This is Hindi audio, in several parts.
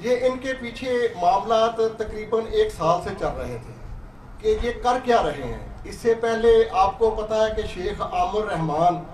ये इनके पीछे मामला तकरीबन एक साल से चल रहे थे कि ये कर क्या रहे हैं। इससे पहले आपको पता है कि शेख आमिर रहमान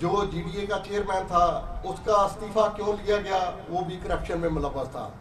जो जीडीए का चेयरमैन था, उसका इस्तीफा क्यों लिया गया, वो भी करप्शन में मुलवस था।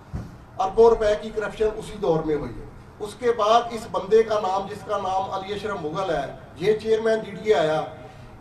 अरबों रुपए की करप्शन उसी दौर में हुई उसके बाद इस बंदे का नाम, जिसका नाम अली अशरफ मुगल है, ये चेयरमैन जीडीए आया।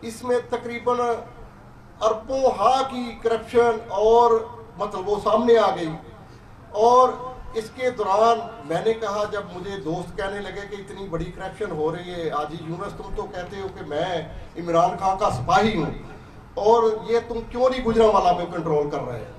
इसमें तकरीबन अरबों हा की करप्शन और मतलब वो सामने आ गई। और इसके दौरान मैंने कहा, जब मुझे दोस्त कहने लगे कि इतनी बड़ी करप्शन हो रही है, आज यूनस, तुम तो कहते हो कि मैं इमरान खान का सिपाही हूँ। और ये तुम क्यों नहीं गुजरा वाला में कंट्रोल कर रहे हैं?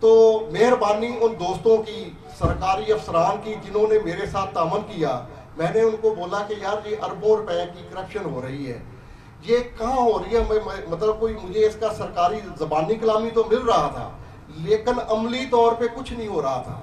तो मेहरबानी उन दोस्तों की, सरकारी अफसरान की, जिन्होंने मेरे साथ तामन किया। मैंने उनको बोला कि यार, ये अरबों रुपए की करप्शन हो रही है। ये कहाँ हो रही है? मैं मतलब कोई मुझे इसका सरकारी जबानी कलामी तो मिल रहा था। लेकिन अमली तौर पे कुछ नहीं हो रहा था।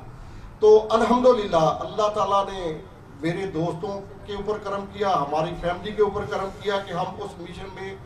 तो अल्हम्दुलिल्लाह, अल्लाह ताला ने मेरे दोस्तों के ऊपर कर्म किया, हमारी फैमिली के ऊपर कर्म किया कि हम उस मिशन में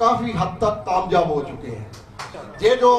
काफ़ी हद तक कामयाब हो चुके हैं। ये जो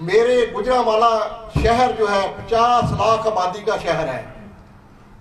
मेरे गुजरावाला शहर जो है, पचास लाख आबादी का शहर है,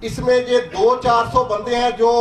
इसमें ये दो चार सौ बंदे हैं जो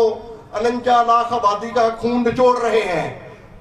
अनंजा लाख आबादी का खून निचोड़ रहे हैं।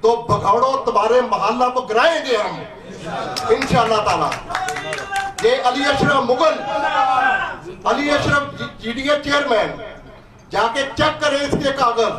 तो भगौड़ो, तुम्हारे मोहल्ला को गिराएँगे हम। इंशाल्लाह ताला। ये अली अशरफ मुगल, अली अशरफ जीडीए चेयरमैन, जाके चेक करें इसके कागज़,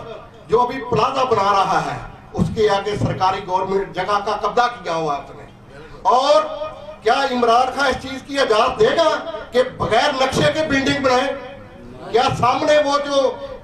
जो अभी प्लाजा बना रहा है, उसके आगे सरकारी गवर्नमेंट जगह का कब्जा किया हुआ उसने। और क्या इमरान खान इस चीज़ की इजाज़त देगा कि बगैर नक्शे के बिल्डिंग बनाए? क्या सामने वो जो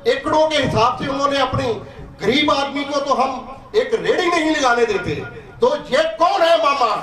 एकड़ों के हिसाब से उन्होंने अपनी गरीब आदमी को तो हम एक रेडी नहीं लगाने देते? तो ये कौन है मामा?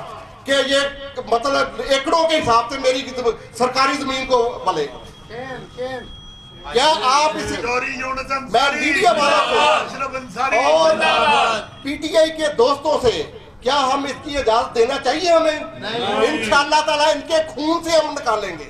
कि ये मतलब एकड़ों के हिसाब से मेरी सरकारी ज़मीन को बले क्या आप इस मैं मीडिया वाला को और पीटीआई के दोस्तों से क्या हम इसकी इजाज़त देना चाहिए हमें? इंशाल्लाह ताला इनके खून से हम निकालेंगे।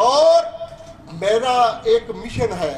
और मेरा एक मिशन है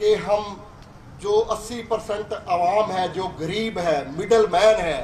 कि हम जो 80 परसेंट आवाम है जो गरीब है मिडल मैन है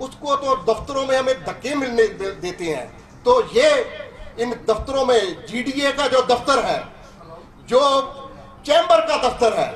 उसको तो दफ्तरों में हमें धक्के मिलने देते हैं। तो ये इन दफ्तरों में जीडीए का जो दफ्तर है, जो चैम्बर का दफ्तर है,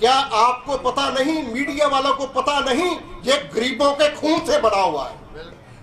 क्या आपको पता नहीं, मीडिया वालों को पता नहीं, ये गरीबों के खून से बना हुआ है।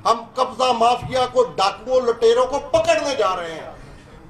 हम कब्जा माफिया को, डाकुओं, लुटेरों को पकड़ने जा रहे हैं।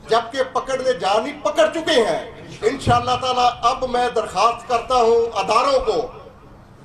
जबकि पकड़ने जा नहीं पकड़ चुके हैं। इंशाला ताला, अब मैं दरखास्त करता हूँ अदारों को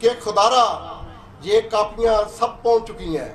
कि खुदारा ये कापियाँ सब पहुँच चुकी हैं।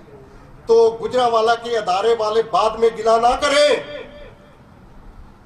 तो गुजरावाला के अदारे वाले बाद में गिला ना करें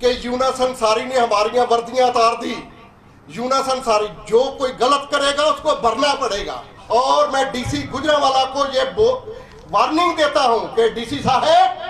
कि यूना संसारी ने हमारी वर्दियाँ उतार दी। यूना संसारी जो कोई गलत करेगा, उसको भरना पड़ेगा। और मैं डीसी गुजरावाला को ये वार्निंग देता हूँ कि डीसी साहब,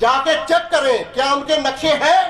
जाके चेक करें, क्या उनके नक्शे हैं?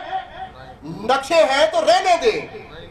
नक्शे हैं तो रहने दें।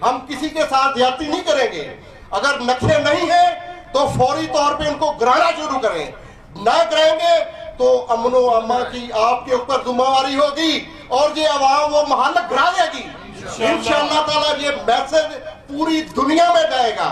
हम किसी के साथ ज़्यादा नहीं करेंगे। अगर नक्शे नहीं है तो फौरी तौर पे उनको गिराना शुरू करें। ना करेंगे तो अमनो अम्मा की आपके ऊपर जुम्मेवारी होगी और ये आवाम वो महल गिरा देगी। इंशाल्लाह। ताला ये मैसेज पूरी दुनिया में जाएगा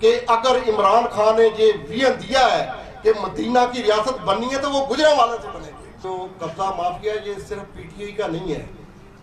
कि अगर इमरान खान ने ये वियन दिया है कि मदीना की रियासत बननी है तो वो गुजरा वाले से बनेगी। तो कब्जा माफिया ये सिर्फ़ पीटीआई का नहीं है।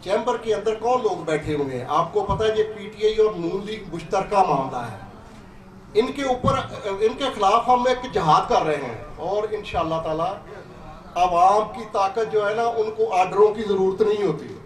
चैम्बर के अंदर कौन लोग बैठे हुए हैं? आपको पता है ये पीटीआई और नून लीग मुश्तरका मामला है। इनके ऊपर, इनके खिलाफ हम एक जहाद कर रहे हैं और इन ताला आवाम की ताकत जो है ना, उनको आर्डरों की ज़रूरत नहीं होती।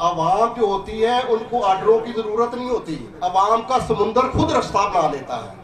आवाम जो होती है, उनको आर्डरों की ज़रूरत नहीं होती। आवाम का समुंदर खुद रास्ता बना लेता है।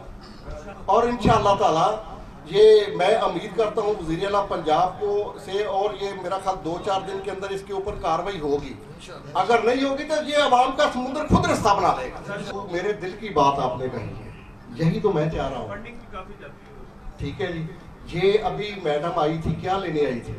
और इन ताला ये मैं उम्मीद करता हूँ वजी अला पंजाब को से और ये मेरा ख्याल दो चार दिन के अंदर इसके ऊपर कार्रवाई होगी। अगर नहीं होगी तो ये आवाम का समुद्र खुद रास्ता बना देगा तो मेरे दिल की बात आपने कही है। यही तो मैं चाह रहा हूँ। ठीक है जी। ये अभी मैडम आई थी क्या लेने आई थी?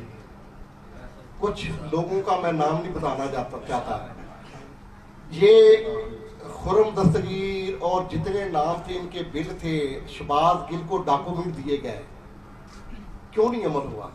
कुछ लोगों का मैं नाम नहीं बताना चाहता। ये खुरम दस्तगीर और जितने नाम थे इनके बिल थे शबाज गिल को डॉक्यूमेंट दिए गए। क्यों नहीं अमल हुआ?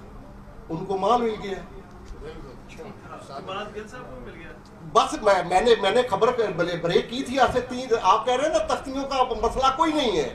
उनको माल मिल गया। बस मैं मैंने मैंने खबर ब्रेक की थी आज से तीन आप कह रहे हैं ना तख्तियों का मसला कोई नहीं है।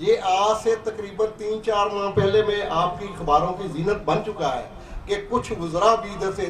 ये आज से तकरीबन तीन चार माह पहले में आपकी अखबारों की जीनत बन चुका है कि कुछ गुजरा भी इधर से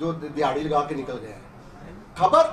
जो दिहाड़ी लगा के निकल गए हैं। खबर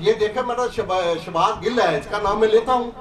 ये देखे मेरा शबाज गिल है इसका नाम मैं लेता हूँ।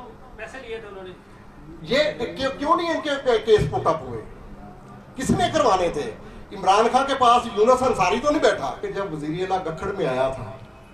ये क्यों नहीं इनके केस पुटअप हुए? किसने करवाने थे? इमरान खान के पास यूनस अंसारी तो नहीं बैठा? कि जब वज़ीर अला गखड़ में आया था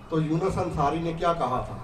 तो यूनस अंसारी ने क्या कहा था?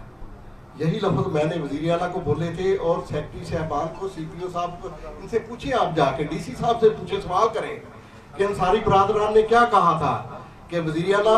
यही लफ्ज मैंने वज़ीर अला को बोले थे और सेक्रेटरी साहबान को सीपीओ साहब को इनसे पूछिए आप जाके डीसी साहब से पूछे सवाल करें। कि अंसारी बरादरान ने क्या कहा था? कि वज़ीर अला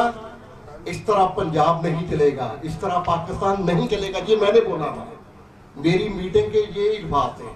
इस तरह पंजाब नहीं चलेगा, इस तरह पाकिस्तान नहीं चलेगा, ये मैंने बोला था। मेरी मीटिंग के ये इल्फाज थे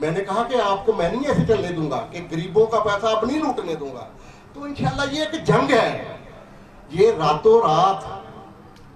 मैंने कहा कि आपको मैं नहीं ऐसे चलने दूँगा कि गरीबों का पैसा आप नहीं लूटने दूँगा। तो इंशाल्लाह ये एक जंग है। ये रातों रात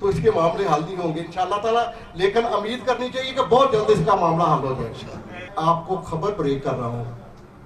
तो इसके मामले हल नहीं होंगे, इंशाल्लाह ताला। लेकिन उम्मीद करनी चाहिए कि बहुत जल्द इसका मामला हल हो जाए। आपको खबर ब्रेक कर रहा हूँ।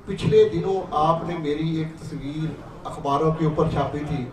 पिछले दिनों आपने मेरी एक तस्वीर अखबारों के ऊपर छापी थी।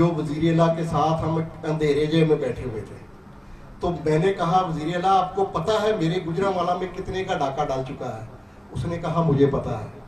जो वज़ीर अला के साथ हम अंधेरे जेब में बैठे हुए थे। तो मैंने कहा, वज़ीर अला आपको पता है मेरे गुजरावाला में कितने का डाका डाल चुका है? उसने कहा, मुझे पता है।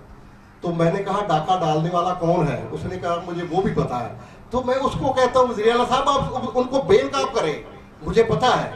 तो मैंने कहा, डाका डालने वाला कौन है? उसने कहा, मुझे वो भी पता है। तो मैं उसको कहता हूँ, वज़ीर अला साहब, आप उनको बेल काप करें, मुझे पता है।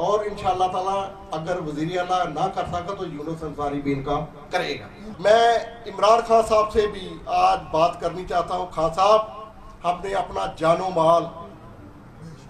और इन ताला, अगर वज़ीर अला ना कर सका तो यूनुस अंसारी भी इनका करेगा। मैं इमरान खान साहब से भी आज बात करनी चाहता हूँ। खान साहब हमने अपना जानो माल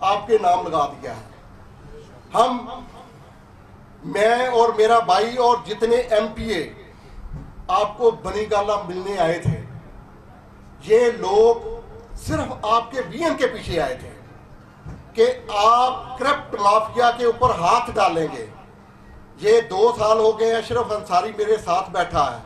आपके नाम लगा दिया है। हम, मैं और मेरा भाई और जितने एमपीए आपको बनी गाला मिलने आए थे, ये लोग सिर्फ़ आपके बीएम के पीछे आए थे कि आप करप्ट माफिया के ऊपर हाथ डालेंगे। ये दो साल हो गए अशरफ अंसारी मेरे साथ बैठा है।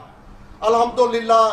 अल्हम्दुलिल्लाह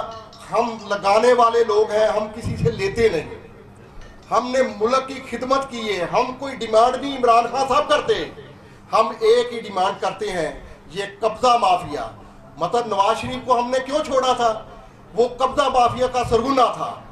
हम लगाने वाले लोग हैं, हम किसी से लेते नहीं। हमने मुल्क की खिदमत की है, हम कोई डिमांड नहीं, इमरान खान साहब करते। हम एक ही डिमांड करते हैं, ये कब्जा माफिया। मतलब नवाज़ शरीफ को हमने क्यों छोड़ा था? वो कब्जा माफिया का सरगुना था।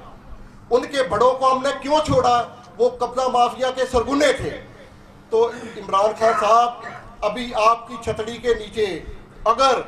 उनके बड़ों को हमने क्यों छोड़ा? वो कब्जा माफिया के सरगुने थे। तो इमरान खान साहब, अभी आपकी छतड़ी के नीचे अगर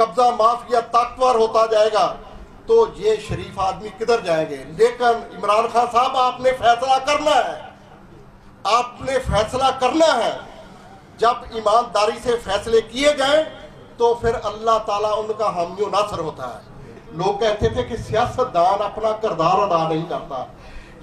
कब्जा माफिया ताकतवर होता जाएगा तो ये शरीफ आदमी किधर जाएँगे? लेकिन इमरान खान साहब, आपने फैसला करना है। आपने फैसला करना है। जब ईमानदारी से फैसले किए जाएँ तो फिर अल्लाह ताला उनका हामियो नासर होता है। लोग कहते थे कि सियासतदान अपना किरदार अदा नहीं करता।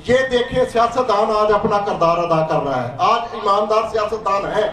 ये देखिए, सियासतदान आज अपना किरदार अदा कर रहा है। आज ईमानदार सियासतदान है।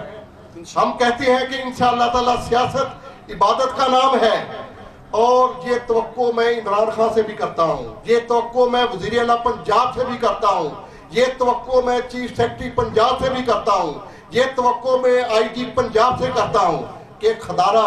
हम कहते हैं कि इंशाअल्लाह ताला सियासत, इबादत का नाम है। और ये तो मैं इमरान खान से भी करता हूँ। ये तो मैं वज़ीर अला पंजाब से भी करता हूँ। ये तो मैं चीफ सेक्रेटरी पंजाब से भी करता हूँ। ये तो मैं आईजी पंजाब से करता हूँ कि खदारा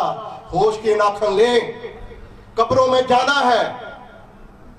होश के नाखन ले। कब्रों में जाना है।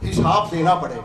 हिसाब देना पड़ेगा।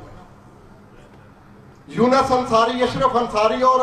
यूनस अंसारी, अशरफ अंसारी और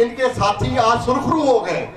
इनके साथी आज सुरखरू हो गए।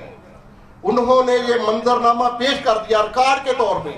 उन्होंने ये मंजरनामा पेश कर दिया रिकॉर्ड के तौर पे।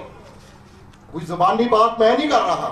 कोई जबानी बात मैं नहीं कर रहा।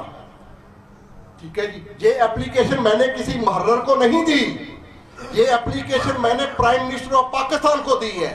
ठीक है जी? ये एप्लीकेशन मैंने किसी मुहर्र को नहीं दी। ये एप्लीकेशन मैंने प्राइम मिनिस्टर ऑफ़ पाकिस्तान को दी है।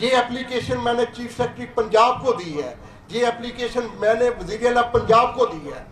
ये एप्लीकेशन मैंने चीफ सेक्रेटरी पंजाब को दी है। ये एप्लीकेशन मैंने वज़ीर पंजाब को दी है।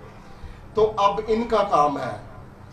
तो अब इनका काम है।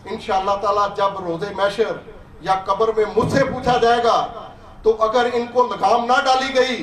इन ताला जब रोज़े मैशर या कब्र में मुझसे पूछा जाएगा तो अगर इनको लगाम ना डाली गई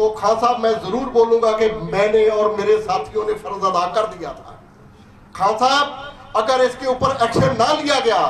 तो खान साहब, मैं ज़रूर बोलूँगा कि मैंने और मेरे साथियों ने फ़र्ज़ अदा कर दिया था। खान साहब, अगर इसके ऊपर एक्शन ना लिया गया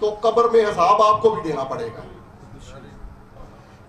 तो कब्र में हिसाब आपको भी देना पड़ेगा।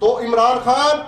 तो इमरान खान,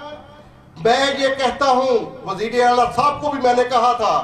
मैं ये कहता हूँ, वज़ीर आला साहब को भी मैंने कहा था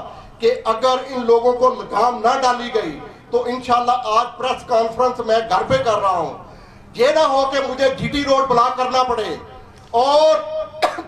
कि अगर इन लोगों को लगाम ना डाली गई तो इंशाल्लाह आज प्रेस कॉन्फ्रेंस मैं घर पे कर रहा हूँ। ये ना हो कि मुझे जीटी रोड ब्लॉक करना पड़े और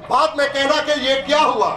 बाद में कहना कि ये क्या हुआ?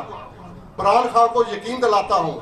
इमरान खान को यकीन दिलाता हूँ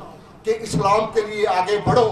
कि इस्लाम के लिए आगे बढ़ो,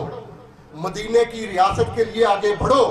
मदीने की रियासत के लिए आगे बढ़ो।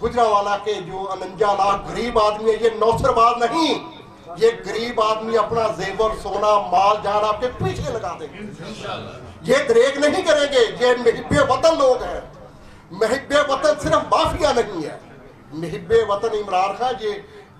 गुजरावाला के जो अनंजा लाख गरीब आदमी है, ये नौसरबाज नहीं, ये गरीब आदमी अपना जेवर, सोना, माल, जान आपके पीछे लगा देंगे। ये दरेक नहीं करेंगे, ये महब्बे वतन लोग हैं। महब्बे वतन सिर्फ़ माफिया नहीं है। महब्बे वतन इमरान खान ये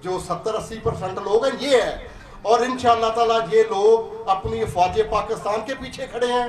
जो सत्तर अस्सी परसेंट लोग हैं, ये है। और इन ताला ये लोग अपनी फौज पाकिस्तान के पीछे खड़े हैं,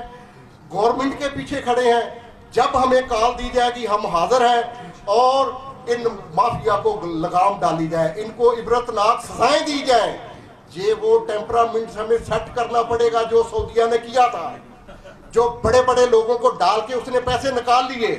गवर्नमेंट के पीछे खड़े हैं। जब हमें कॉल दी जाएगी, हम हाजिर हैं और इन माफिया को लगाम डाली जाए, इनको इबरतनाक सजाएँ दी जाए। ये वो टेम्परामेंट हमें सेट करना पड़ेगा जो सऊदिया ने किया था, जो बड़े बड़े लोगों को डाल के उसने पैसे निकाल लिए।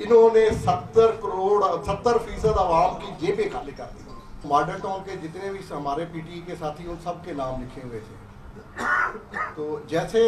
इन्होंने सत्तर करोड़, सत्तर फ़ीसद आवाम की जेबें खाली कर दी। मॉडल टाउन के जितने भी हमारे पीटी के साथी, उन सब के नाम लिखे हुए थे। तो जैसे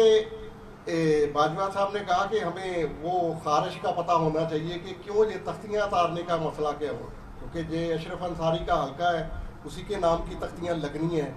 बाजवा साहब ने कहा कि हमें वो खारिश का पता होना चाहिए कि क्यों ये तख्तियाँ तारने का मसला क्या हो क्योंकि ये अशरफ अंसारी का हल्का है, उसी के नाम की तख्तियाँ लगनी हैं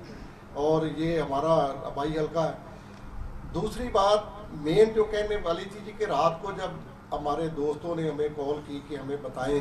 और ये हमारा अबाई हल्का है। दूसरी बात मेन जो कहने वाली थी कि रात को जब हमारे दोस्तों ने हमें कॉल की कि हमें बताएँ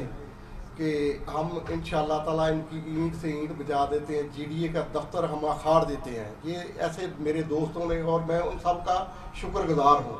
कि हम इन ताला इनकी ईंट से ईंट बजा देते हैं जीडीए का दफ्तर हम अखाड़ देते हैं। ये ऐसे मेरे दोस्तों ने और मैं उन सब का शुक्रगुजार हूँ।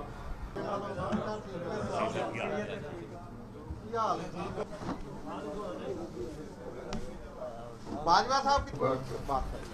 बाजवा साहब की बात करें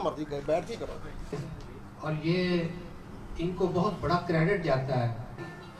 मर्ज़ी बैठ के करो। और ये इनको बहुत बड़ा क्रेडिट जाता है।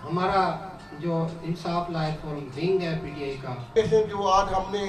हमारा जो इंसाफ लाइफ और विंग है पीटीआई का। जो आज हमने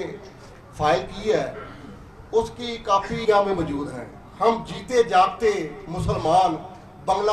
फ़ाइल की है, उसकी काफ़ी में मौजूद है। हम जीते जागते मुसलमान, बंगला